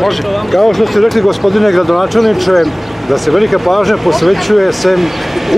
Može. Kao što ste rekli gospodine gradonačelniče, da se velika pažnja posvećuje sem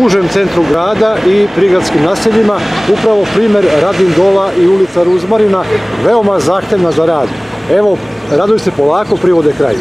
užem centru grada i prigradskim naseljima, upravo primer Radin Dola i ulica Ruzmarina, veoma zahtevna za rad. Evo, radovi se polako privode kraju.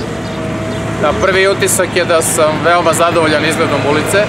Da, prvi utisak je da sam veoma zadovoljan izgledom ulice.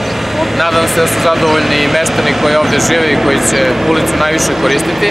Nadam se da su zadovoljni i meštani koji ovde žive i koji će ulicu najviše koristiti.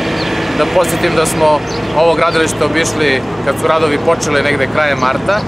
Da podsjetim da smo ovo gradilište obišli kad su radovi počeli negde kraje marta.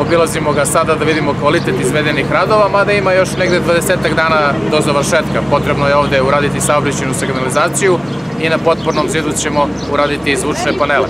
Obilazimo ga sada da vidimo kvalitet izvedenih radova, mada ima još negde 20 dana do završetka. Potrebno je ovde uraditi saobraćenu signalizaciju i na potpornom zidu ćemo uraditi zvučne panele.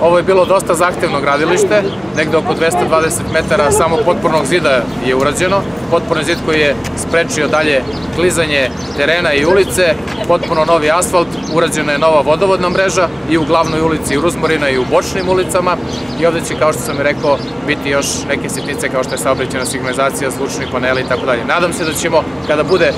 Ovo je bilo dosta zahtevno gradilište, negde oko 220 metara samo potpornog zida je urađeno, potporni zid koji je sprečio dalje klizanje terena i ulice, potpuno novi asfalt, urađena je nova vodovodna mreža i u glavnoj ulici Ruzmorina i u bočnim ulicama i ovde će, kao što sam i rekao, biti još neke sitnice kao što je saobraćena signalizacija, zvučni paneli i tako dalje. Nadam se da ćemo, kada bude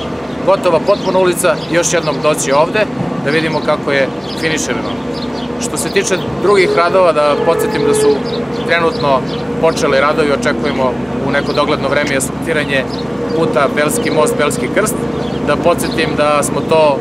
gotova potpuna ulica, još jednom doći ovde da vidimo kako je finiširano. Što se tiče drugih radova, da podsjetim da su trenutno počeli radovi, očekujemo u neko dogledno vreme asfaltiranje puta Belski most, Belski krst. Da podsjetim da smo to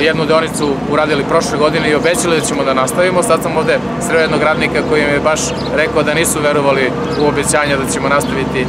jednu deonicu uradili prošle godine i obećali da ćemo da nastavimo. Sad sam ovde sreo jednog radnika koji mi je baš rekao da nisu verovali u obećanja da ćemo nastaviti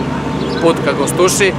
put ka Gostuši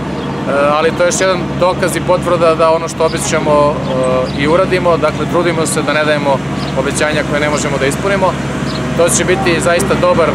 E, ali to je još jedan dokaz i potvrda da ono što obećamo e, i uradimo, dakle trudimo se da ne dajemo obećanja koje ne možemo da ispunimo. To će biti zaista dobar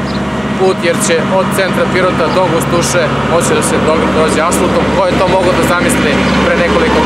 put jer će od centra Pirota do Gostuše moći da se dođe asfaltom. Ko je to mogo da zamisli pre nekoliko